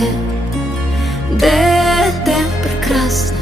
далеке, де де прекрасне,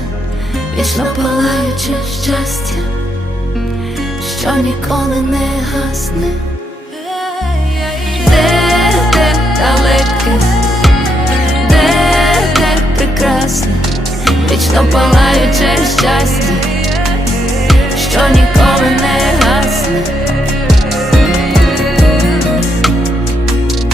вічно палаюче щастя, що ніколи не гасне, де де далеке, де де прекрасне, вічно палаюче щастя,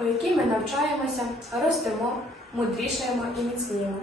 у якій ми навчаємося, ростемо, мудрішаємо і міцніємо.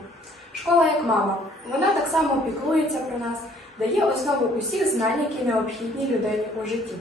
Школа як мама, вона так само піклується про нас, дає основу усіх знань, які необхідні людині у житті.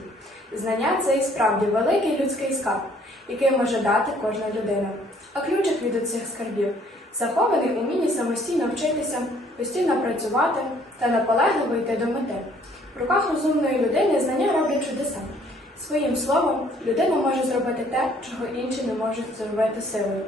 Знання це і справді великий людський скарб, який може дати кожна людина. А ключик від усіх скарбів захований у вмінні самостійно вчитися, постійно працювати та наполегливо йти до мети. В руках розумної людини знання роблять чудеса. Своїм словом, людина може зробити те, чого інші не можуть зробити силою.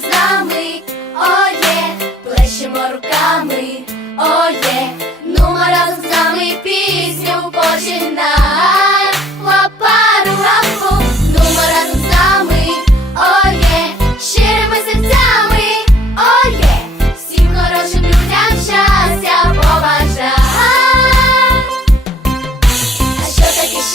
З нами, оє, плещемо руками, оє, ну, разом з нами пісню починай.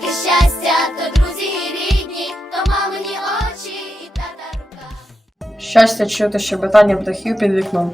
Таке щастя, то друзі і рідні, то мамині очі і тата рука. Щастя чути щебетання птахів під вікном.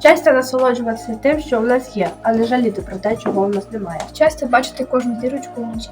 Щастя насолоджуватися тим, що в нас є, а не жаліти про те, чого в нас немає. Щастя бачити кожну зірочку вночі.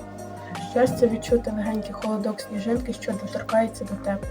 Щастя відчути легенький холодок сніжинки, що доторкається до тебе.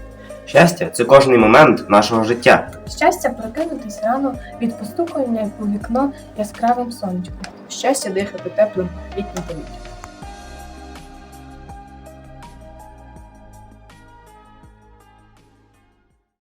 Щастя це кожний момент нашого життя. Щастя прокинутись рано від постукування у вікно яскравим сонечком. Щастя дихати теплим літнім повітрям.